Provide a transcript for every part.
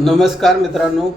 नमस्कार मित्रांनो.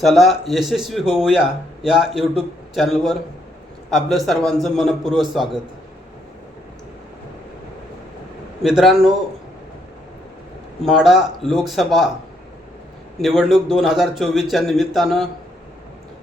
चला यशस्वी होऊया या यूट्यूब चॅनलवर आपलं सर्वांचं मनपूर्वक स्वागत. मित्रांनो माडा लोकसभा निवडणूक दोन हजार चोवीसच्या निमित्तानं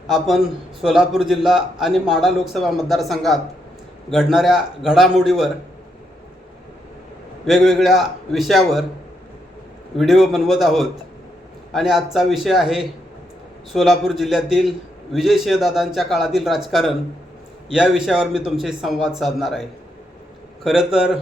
आपण सोलापूर जिल्हा आणि माडा लोकसभा मतदारसंघात घडणाऱ्या घडामोडीवर वेगवेगळ्या विषयावर व्हिडिओ बनवत आहोत. आणि आजचा विषय आहे सोलापूर जिल्ह्यातील विजयसिंहदादांच्या काळातील राजकारण. या विषयावर मी तुमचे संवाद साधणार आहे. खरं तर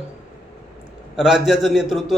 राज्याचं नेतृत्व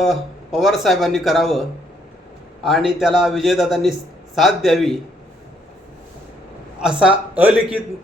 पवारसाहेबांनी करावं आणि त्याला विजयदादांनी साथ द्यावी असा अलिखित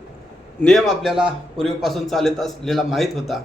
नियम आपल्याला पूर्वीपासून चालत असलेला माहीत होता.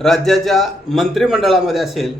राज्याच्या मंत्रिमंडळामध्ये असेल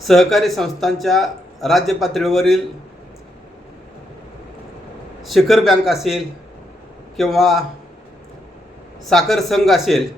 सहकारी संस्थांच्या राज्य पातळीवरील शिखर बँक असेल किंवा साखर संघ असेल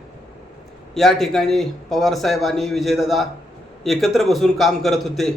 या ठिकाणी पवारसाहेब आणि विजयदादा एकत्र बसून काम करत होते.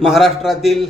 महाराष्ट्रातील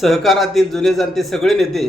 सहकारातील जुने जाणते सगळे नेते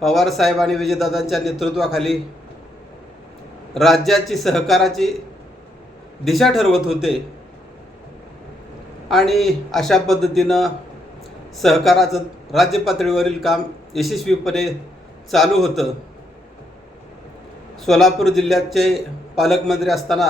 पवारसाहेब आणि विजयदादांच्या नेतृत्वाखाली राज्याची सहकाराची दिशा ठरवत होते. आणि अशा पद्धतीनं सहकाराचं राज्य पातळीवरील काम यशस्वीपणे चालू होतं. सोलापूर जिल्ह्याचे पालकमंत्री असताना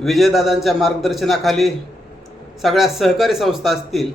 विजयदादांच्या मार्गदर्शनाखाली सगळ्या सहकारी संस्था असतील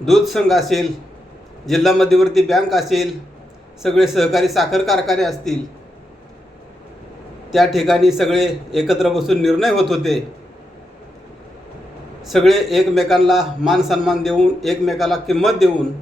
दूध संघ असेल जिल्हा मध्यवर्ती बँक असेल सगळे सहकारी साखर कारखाने असतील त्या ठिकाणी सगळे एकत्र बसून निर्णय होत होते. सगळे एकमेकांना मान सन्मान देऊन एकमेकाला किंमत देऊन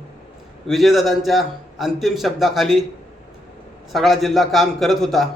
विजयदादांच्या अंतिम शब्दाखाली सगळा जिल्हा काम करत होता.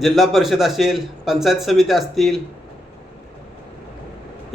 जिल्हा परिषद असेल पंचायत समित्या असतील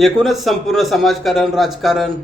एकूणच संपूर्ण समाजकारण राजकारण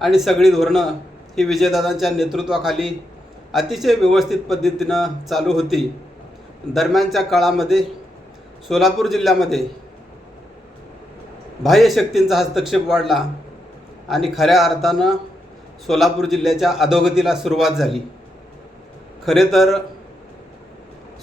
आणि सगळी धोरणं ही विजयदादांच्या नेतृत्वाखाली अतिशय व्यवस्थित पद्धतीनं चालू होती. दरम्यानच्या काळामध्ये सोलापूर जिल्ह्यामध्ये बाह्य शक्तींचा हस्तक्षेप वाढला आणि खऱ्या अर्थानं सोलापूर जिल्ह्याच्या अधोगतीला सुरुवात झाली. खरे तर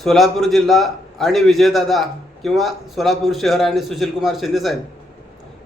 सोलापूर जिल्हा आणि विजयदादा किंवा सोलापूर शहर आणि सुशीलकुमार शिंदेसाहेब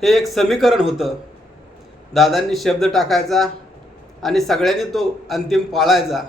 हे एक समीकरण होतं. दादांनी शब्द टाकायचा आणि सगळ्यांनी तो अंतिम पाळायचा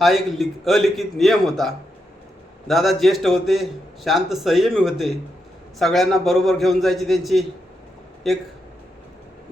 हा एक लिख अलिखित नियम होता. दादा ज्येष्ठ होते शांत संयमी होते. सगळ्यांना बरोबर घेऊन जायची त्यांची एक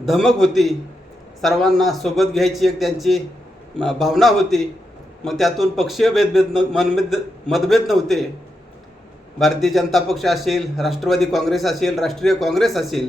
धमक होती. सर्वांना सोबत घ्यायची एक त्यांची भावना होती. मग त्यातून पक्षीय भेदभेद न मनभेद मतभेद नव्हते. भारतीय जनता पक्ष असेल राष्ट्रवादी काँग्रेस असेल राष्ट्रीय काँग्रेस असेल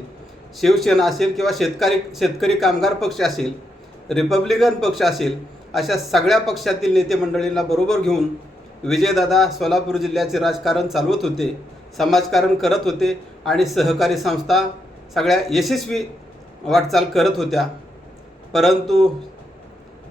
शिवसेना असेल किंवा शेतकरी शेतकरी कामगार पक्ष असेल रिपब्लिकन पक्ष असेल अशा सगळ्या पक्षातील नेते मंडळींना बरोबर घेऊन विजयदादा सोलापूर जिल्ह्याचे राजकारण चालवत होते समाजकारण करत होते आणि सहकारी संस्था सगळ्या यशस्वी वाटचाल करत होत्या. परंतु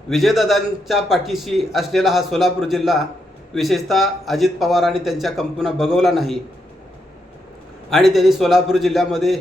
विजयदादांच्या पाठीशी असलेला हा सोलापूर जिल्हा विशेषतः अजित पवार आणि त्यांच्या कंपन्या बघवला नाही. आणि त्यांनी सोलापूर जिल्ह्यामध्ये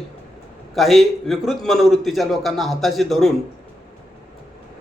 काही विकृत मनोवृत्तीच्या लोकांना हाताशी धरून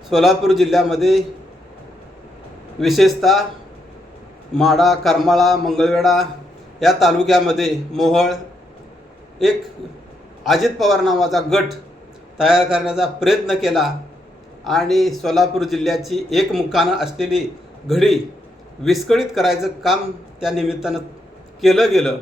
सोलापूर जिल्ह्यामध्ये विशेषतः माडा करमाळा मंगळवेढा या तालुक्यामध्ये मोहोळ एक अजित पवार नावाचा गट तयार करण्याचा प्रयत्न केला आणि सोलापूर जिल्ह्याची एक मुखानं असलेली घडी विस्कळीत करायचं काम त्या निमित्तानं केलं गेलं.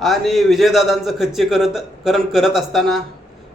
आणि विजयदादांचं खच्ची करत करण करत असताना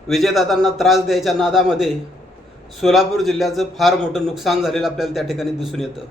विजयदादांना त्रास द्यायच्या नादामध्ये सोलापूर जिल्ह्याचं फार मोठं नुकसान झालेलं आपल्याला त्या ठिकाणी दिसून येतं.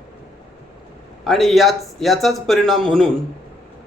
आणि याच याचाच परिणाम म्हणून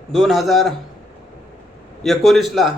दोन हजार एकोणीसला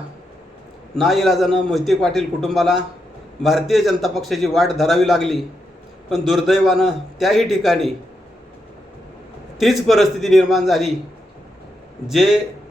नाईलाजानं मोहिते पाटील कुटुंबाला भारतीय जनता पक्षाची वाट धरावी लागली. पण दुर्दैवानं त्याही ठिकाणी तीच परिस्थिती निर्माण झाली जे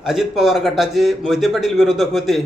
अजित पवार गटाचे मोहिते पाटील विरोधक होते.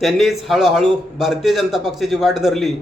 त्यांनीच हळूहळू भारतीय जनता पक्षाची वाट धरली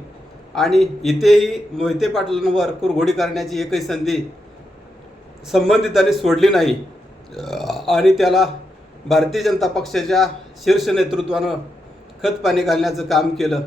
आणि इथेही मोहिते पाटलांवर कुरघोडी करण्याची एकही संधी संबंधितांनी सोडली नाही. आणि त्याला भारतीय जनता पक्षाच्या शीर्ष नेतृत्वानं खतपाणी घालण्याचं काम केलं.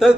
तर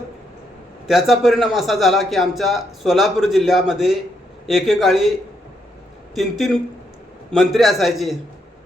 त्याचा परिणाम असा झाला की आमच्या सोलापूर जिल्ह्यामध्ये एकेकाळी तीन तीन मंत्री असायचे.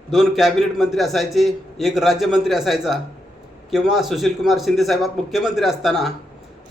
दोन कॅबिनेट मंत्री असायचे एक राज्यमंत्री असायचा किंवा सुशीलकुमार शिंदेसाहेब मुख्यमंत्री असताना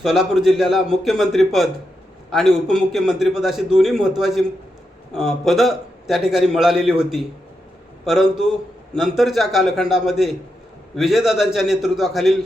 सोलापूर जिल्ह्याला मुख्यमंत्रीपद आणि उपमुख्यमंत्रीपद अशी दोन्ही महत्त्वाची पदं त्या ठिकाणी मिळालेली होती. परंतु नंतरच्या कालखंडामध्ये विजयदादांच्या नेतृत्वाखालील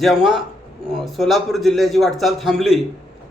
जेव्हा सोलापूर जिल्ह्याची वाटचाल थांबली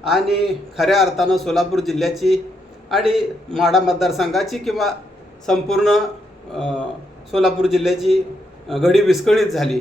आणि खऱ्या अर्थानं सोलापूर जिल्ह्याची आणि माडा मतदारसंघाची किंवा संपूर्ण सोलापूर जिल्ह्याची घडी विस्कळीत झाली.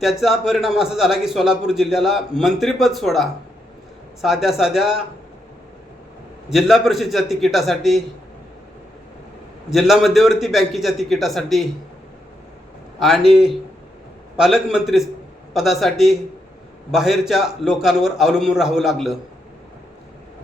त्याचा परिणाम असा झाला की सोलापूर जिल्ह्याला मंत्रिपद सोडा साध्या साध्या जिल्हा परिषदच्या तिकिटासाठी जिल्हा मध्यवर्ती बँकेच्या तिकिटासाठी आणि पालकमंत्री पदासाठी बाहेरच्या लोकांवर अवलंबून राहावं लागलं.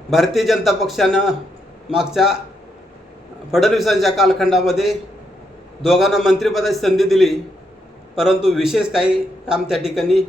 भारतीय जनता पक्षानं मागच्या फडणवीसांच्या कालखंडामध्ये दोघांना मंत्रिपदाची संधी दिली परंतु विशेष काही काम त्या ठिकाणी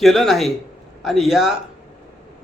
केलं नाही. आणि या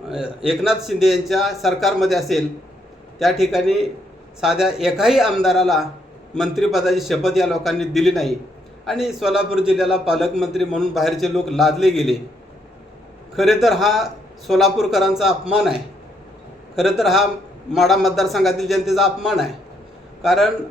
एकनाथ शिंदे यांच्या सरकारमध्ये असेल त्या ठिकाणी साध्या एकाही आमदाराला मंत्रिपदाची शपथ या लोकांनी दिली नाही. आणि सोलापूर जिल्ह्याला पालकमंत्री म्हणून बाहेरचे लोक लादले गेले. खरे तर हा सोलापूरकरांचा अपमान आहे. खरं तर हा माडा मतदारसंघातील जनतेचा अपमान आहे. कारण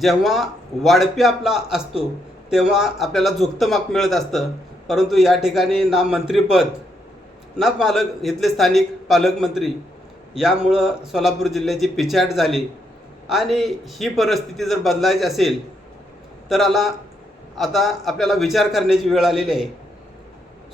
जेव्हा वाढपी आपला असतो तेव्हा आपल्याला झुकतं माप मिळत असतं. परंतु या ठिकाणी ना मंत्रीपद ना पालक इथले स्थानिक पालकमंत्री यामुळं सोलापूर जिल्ह्याची पिछाट झाली. आणि ही परिस्थिती जर बदलायची असेल तर आला आता आपल्याला विचार करण्याची वेळ आलेली आहे.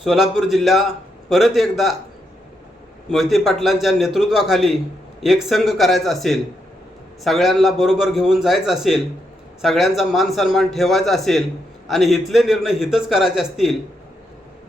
सोलापूर जिल्हा परत एकदा मोहिते पाटलांच्या नेतृत्वाखाली एक संघ करायचा असेल सगळ्यांना बरोबर घेऊन जायचं असेल सगळ्यांचा मान सन्मान ठेवायचा असेल आणि इथले निर्णय हितच करायचे असतील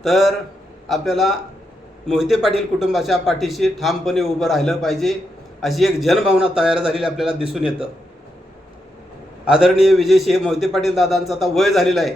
तर आपल्याला मोहिते पाटील कुटुंबाच्या पाठीशी ठामपणे उभं राहिलं पाहिजे अशी एक जनभावना तयार झालेली आपल्याला दिसून येतं. आदरणीय विजयसिंह मोहिते पाटील दादांचं आता वय झालेलं आहे.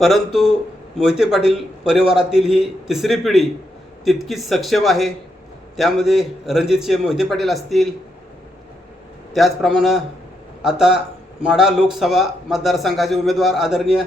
परंतु मोहिते पाटील परिवारातील ही तिसरी पिढी तितकीच सक्षम आहे. त्यामध्ये रणजितसिंह मोहिते पाटील असतील. त्याचप्रमाणे आता माढा लोकसभा मतदारसंघाचे उमेदवार आदरणीय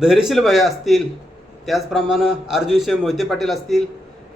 धैर्यशील भैया असतील. त्याचप्रमाणे अर्जुनसिंह मोहिते पाटील असतील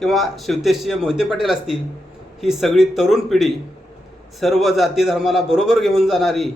किंवा शिवतेशसिंह मोहिते पाटील असतील ही सगळी तरुण पिढी सर्व जाती धर्माला बरोबर घेऊन जाणारी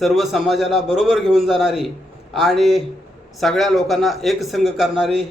सर्व समाजाला बरोबर घेऊन जाणारी आणि सगळ्या लोकांना एकसंग करणारी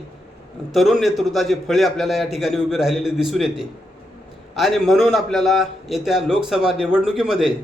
तरुण नेतृत्वाची फळे आपल्याला या ठिकाणी उभी राहिलेली दिसून येते. आणि म्हणून आपल्याला येत्या लोकसभा निवडणुकीमध्ये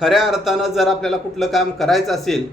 खऱ्या अर्थानं जर आपल्याला कुठलं काम करायचं असेल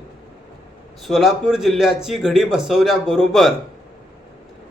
सोलापूर जिल्ह्याची घडी बसवण्याबरोबर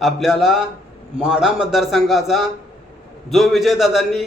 आपल्याला माडा मतदारसंघाचा जो विजयदादांनी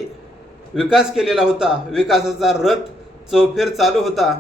विकास केलेला होता विकासाचा रथ चौफेर चालू होता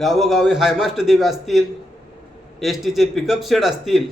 गावोगावी हायमास्ट देवी असतील एस टीचे पिकअप शेड असतील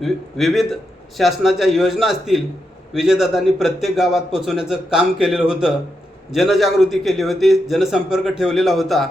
वि विविध शासनाच्या योजना असतील विजयदादांनी प्रत्येक गावात पोचवण्याचं काम केलेलं होतं जनजागृती केली होती जनसंपर्क ठेवलेला होता.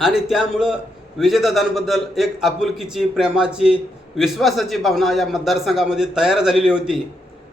आणि त्यामुळं विजयदादांबद्दल एक आपुलकीची प्रेमाची विश्वासाची भावना या मतदारसंघामध्ये तयार झालेली होती.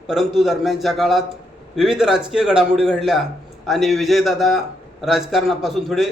परंतु दरम्यानच्या काळात विविध राजकीय घडामोडी घडल्या आणि विजयदादा राजकारणापासून थोडे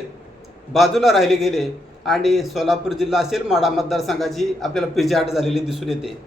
बाजूला राहिले गेले आणि सोलापूर जिल्हा असेल माडा मतदारसंघाची आपल्याला पिजाट झालेली दिसून येते.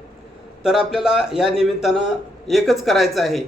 तर आपल्याला या निमित्तानं एकच करायचं आहे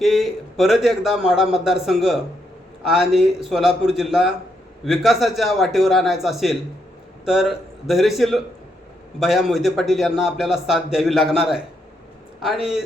की परत एकदा माढा मतदारसंघ आणि सोलापूर जिल्हा विकासाच्या वाटेवर आणायचा असेल तर धैर्यशील भया मोहिते पाटील यांना आपल्याला साथ द्यावी लागणार आहे. आणि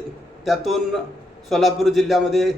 त्यातून सोलापूर जिल्ह्यामध्ये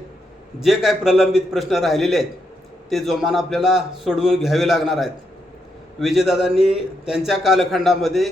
जे काय प्रलंबित प्रश्न राहिलेले आहेत ते जोमानं आपल्याला सोडवून घ्यावे लागणार आहेत. विजयदादांनी त्यांच्या कालखंडामध्ये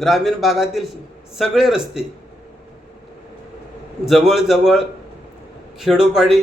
ग्रामीण भागातील सगळे रस्ते जवळजवळ खेडोपाडी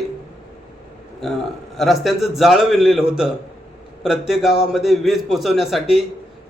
रस्त्यांचं जाळं विणलेलं होतं. प्रत्येक गावामध्ये वीज पोचवण्यासाठी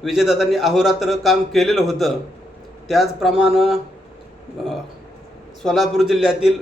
विजयदादांनी अहोरात्र काम केलेलं होतं. त्याचप्रमाणे सोलापूर जिल्ह्यातील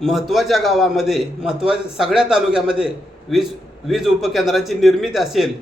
महत्त्वाच्या गावामध्ये महत्त्वाच्या सगळ्या तालुक्यामध्ये वीज वीज उपकेंद्राची निर्मिती असेल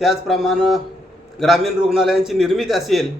त्याचप्रमाणे ग्रामीण रुग्णालयांची निर्मिती असेल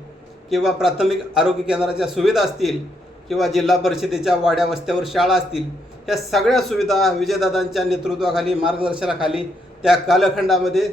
किंवा प्राथमिक आरोग्य केंद्राच्या सुविधा असतील किंवा जिल्हा परिषदेच्या वाड्या वस्त्यावर शाळा असतील ह्या सगळ्या सुविधा विजयदादांच्या नेतृत्वाखाली मार्गदर्शनाखाली त्या कालखंडामध्ये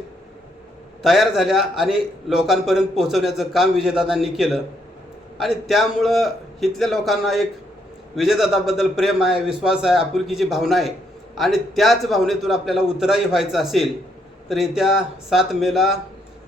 तयार झाल्या आणि लोकांपर्यंत पोहोचवण्याचं काम विजयदादांनी केलं. आणि त्यामुळं इथल्या लोकांना एक विजयदादाबद्दल प्रेम आहे विश्वास आहे आपुलकीची भावना आहे. आणि त्याच भावनेतून आपल्याला उतराई व्हायचं असेल तर येत्या सात मेला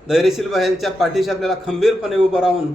धैर्यशील यांच्या पाठीशी आपल्याला खंबीरपणे उभं राहून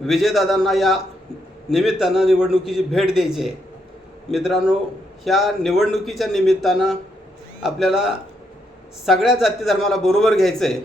विजयदादांना या निमित्तानं निवडणुकीची भेट द्यायची आहे. मित्रांनो ह्या निवडणुकीच्या निमित्तानं आपल्याला सगळ्या जाती धर्माला बरोबर घ्यायचं आहे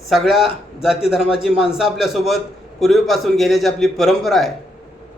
सगळ्या जाती धर्माची माणसं आपल्यासोबत पूर्वीपासून घेण्याची आपली परंपरा आहे.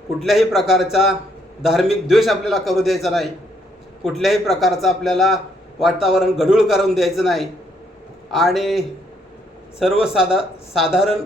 कुठल्याही प्रकारचा धार्मिक द्वेष आपल्याला करू द्यायचा नाही. कुठल्याही प्रकारचा आपल्याला वातावरण गढूळ करून द्यायचं नाही. आणि सर्वसाधा साधारण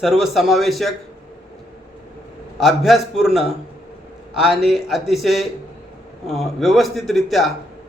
सर्वसमावेशक अभ्यासपूर्ण आणि अतिशय व्यवस्थितरित्या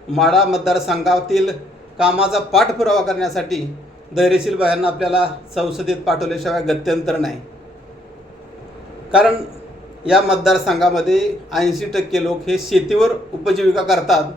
माडा मतदारसंघातील कामाचा पाठपुरावा करण्यासाठी धैर्यशील बायांना आपल्याला संसदेत पाठवल्याशिवाय गत्यंतर नाही. कारण या मतदारसंघामध्ये ऐंशी टक्के लोक हे शेतीवर उपजीविका करतात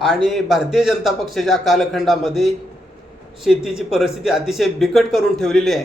आणि भारतीय जनता पक्षाच्या कालखंडामध्ये शेतीची परिस्थिती अतिशय बिकट करून ठेवलेली आहे.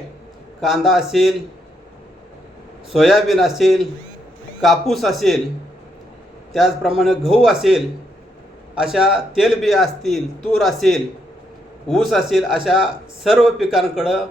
कांदा असेल सोयाबीन असेल कापूस असेल त्याचप्रमाणे गहू असेल अशा तेलबिया असतील तूर असेल ऊस असेल अशा सर्व पिकांकडं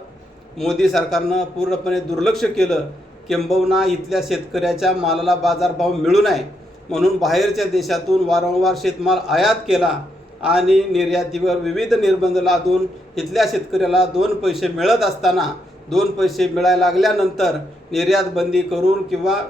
मोदी सरकारनं पूर्णपणे दुर्लक्ष केलं. किंबहुना इथल्या शेतकऱ्याच्या मालाला बाजारभाव मिळू नये म्हणून बाहेरच्या देशातून वारंवार शेतमाल आयात केला आणि निर्यातीवर विविध निर्बंध लादून इथल्या शेतकऱ्याला दोन पैसे मिळत असताना दोन पैसे मिळायला लागल्यानंतर निर्यात बंदी करून किंवा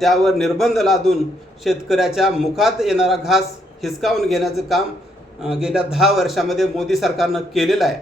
त्यावर निर्बंध लादून शेतकऱ्याच्या मुखात येणारा घास हिसकावून घेण्याचं काम गेल्या दहा वर्षामध्ये मोदी सरकारनं केलेलं आहे.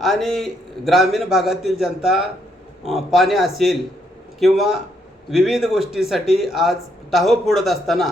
आणि ग्रामीण भागातील जनता पाणी असेल किंवा विविध गोष्टीसाठी आज टाहो फोडत असताना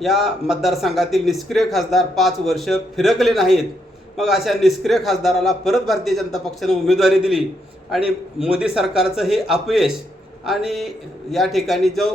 या मतदारसंघातील निष्क्रिय खासदार पाच वर्ष फिरकले नाहीत. मग अशा निष्क्रिय खासदाराला परत भारतीय जनता पक्षानं उमेदवारी दिली आणि मोदी सरकारचं हे अपयश आणि या ठिकाणी जो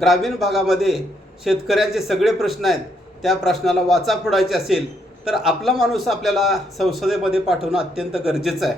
ग्रामीण भागामध्ये शेतकऱ्यांचे सगळे प्रश्न आहेत त्या प्रश्नाला वाचा फोडायची असेल तर आपला माणूस आपल्याला संसदेमध्ये पाठवणं अत्यंत गरजेचं आहे.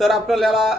तर आपल्याला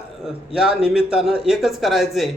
या निमित्तानं एकच करायचं आहे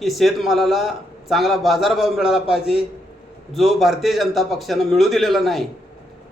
की शेतमालाला चांगला बाजारभाव मिळाला पाहिजे. जो भारतीय जनता पक्षानं मिळू दिलेला नाही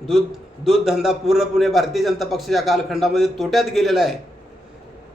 दूध दूध धंदा पूर्णपणे भारतीय जनता पक्षाच्या कालखंडामध्ये तोट्यात गेलेला आहे.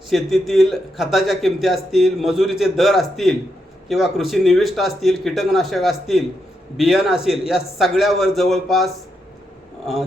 शेतीतील खताच्या किमती असतील मजुरीचे दर असतील किंवा कृषी निविष्ट असतील कीटकनाशक असतील बियाणं असेल या सगळ्यावर जवळपास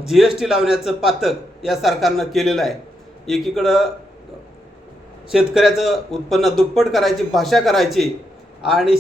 जी एस टी लावण्याचं पातक या सरकारनं केलेलं आहे. एकीकडं शेतकऱ्याचं उत्पन्न दुप्पट करायची भाषा करायची आणि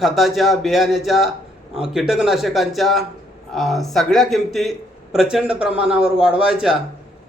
खताच्या बियाण्याच्या कीटकनाशकांच्या सगळ्या किमती प्रचंड प्रमाणावर वाढवायच्या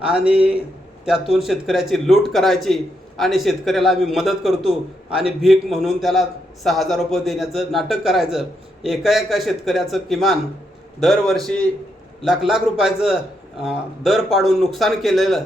आणि त्यातून शेतकऱ्याची लूट करायची. आणि शेतकऱ्याला आम्ही मदत करतो आणि भीक म्हणून त्याला सहा हजार रुपये देण्याचं नाटक करायचं. एका एका शेतकऱ्याचं किमान दरवर्षी लाख लाख रुपयाचं दर पाडून नुकसान केलेलं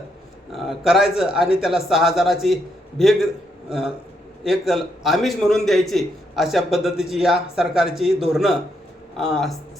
करायचं आणि त्याला सहा हजाराची भीक एक आमिष म्हणून द्यायची अशा पद्धतीची या सरकारची धोरणं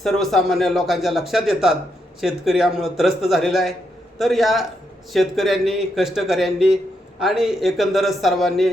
सर्वसामान्य लोकांच्या लक्षात येतात. शेतकरी यामुळं त्रस्त झालेला आहे. तर या शेतकऱ्यांनी कष्टकऱ्यांनी आणि एकंदरच सर्वांनी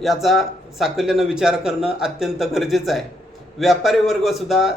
याचा साकल्यानं विचार करणं अत्यंत गरजेचं आहे. व्यापारी वर्गसुद्धा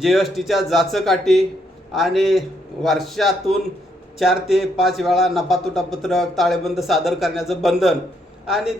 जी एस टीच्या जाचकाठी आणि वर्षातून चार ते पाच वेळा नफा पत्रक ताळेबंद सादर करण्याचं बंधन आणि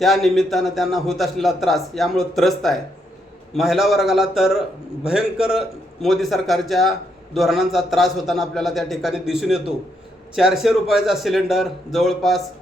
त्या निमित्तानं त्यांना होत असलेला त्रास यामुळं त्रस्त आहे. महिला वर्गाला तर भयंकर मोदी सरकारच्या धोरणांचा त्रास होताना आपल्याला त्या ठिकाणी दिसून येतो. चारशे रुपयाचा सिलेंडर जवळपास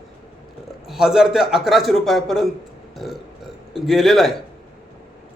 हजार ते अकराशे रुपयापर्यंत गेलेला आहे.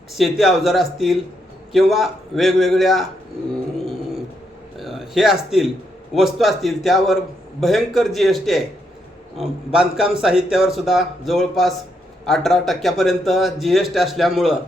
शेती अवजार असतील किंवा वेगवेगळ्या हे असतील वस्तू असतील त्यावर भयंकर जी एस टी आहे. बांधकाम साहित्यावर सुद्धा जवळपास अठरा टक्क्यापर्यंत जी एस टी असल्यामुळं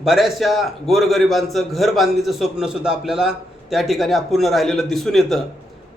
बऱ्याचशा गोरगरिबांचं घर बांधणीचं स्वप्नसुद्धा आपल्याला त्या ठिकाणी अपूर्ण राहिलेलं दिसून येतं.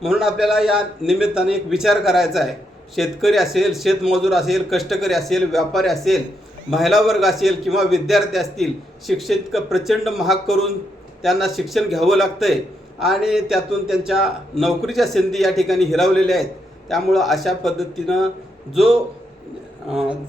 म्हणून आपल्याला या निमित्ताने एक विचार करायचा आहे. शेतकरी असेल शेतमजूर असेल कष्टकरी असेल व्यापारी असेल महिला वर्ग असेल किंवा विद्यार्थी असतील शिक्षण इतकं प्रचंड महाग करून त्यांना शिक्षण घ्यावं लागतं आहे आणि त्यातून त्यांच्या नोकरीच्या संधी या ठिकाणी हिरावलेल्या आहेत. त्यामुळं अशा पद्धतीनं जो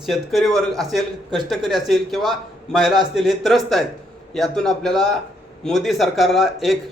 शेतकरी वर्ग असेल कष्टकरी असेल किंवा महिला असतील हे त्रस्त आहेत यातून आपल्याला मोदी सरकारला एक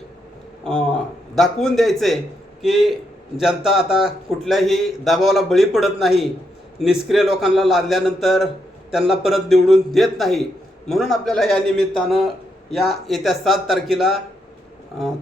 दाखवून द्यायचं आहे की जनता आता कुठल्याही दबावाला बळी पडत नाही निष्क्रिय लोकांना लादल्यानंतर त्यांना परत निवडून देत नाही. म्हणून आपल्याला या निमित्तानं या येत्या सात तारखेला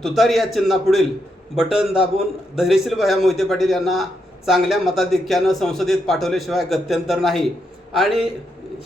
तुतारी या चिन्हापुढील बटन दाबून धैर्यशील भया मोहिते पाटील यांना चांगल्या मताधिक्यानं संसदेत पाठवल्याशिवाय गत्यंतर नाही. आणि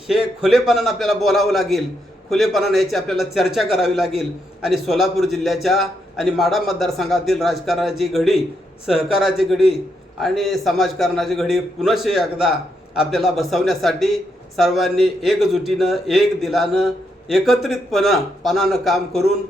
हे खुलेपणानं आपल्याला बोलावं लागेल खुलेपणानं याची आपल्याला चर्चा करावी लागेल. आणि सोलापूर जिल्ह्याच्या आणि माडा मतदारसंघातील राजकारणाची घडी सहकाराची घडी आणि समाजकारणाची घडी पुनश एकदा आपल्याला बसवण्यासाठी सर्वांनी एकजुटीनं एक दिलानं एकत्रितपणं पणानं काम करून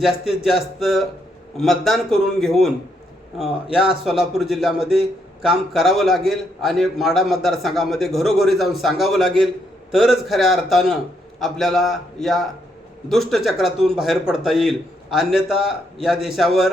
जास्तीत जास्त मतदान करून घेऊन या सोलापूर जिल्ह्यामध्ये काम करावं लागेल आणि माडा मतदारसंघामध्ये घरोघरी जाऊन सांगावं लागेल. तरच खऱ्या अर्थानं आपल्याला या दुष्टचक्रातून बाहेर पडता येईल. अन्यथा या देशावर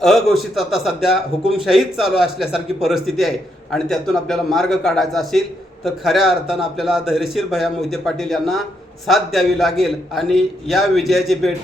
अघोषित आता सध्या हुकुमशाहीच चालू असल्यासारखी परिस्थिती आहे आणि त्यातून आपल्याला मार्ग काढायचा असेल तर खऱ्या अर्थानं आपल्याला धैर्यशील भया मोहिते पाटील यांना साथ द्यावी लागेल. आणि या विजयाची भेट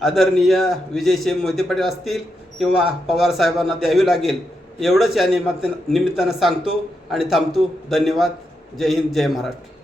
आदरणीय विजयसिंह मोहिते पाटील असतील किंवा पवार साहेबांना द्यावी लागेल एवढंच या निमित्तानं निमित्तानं सांगतो आणि थांबतो. धन्यवाद. जय हिंद जय महाराष्ट्र.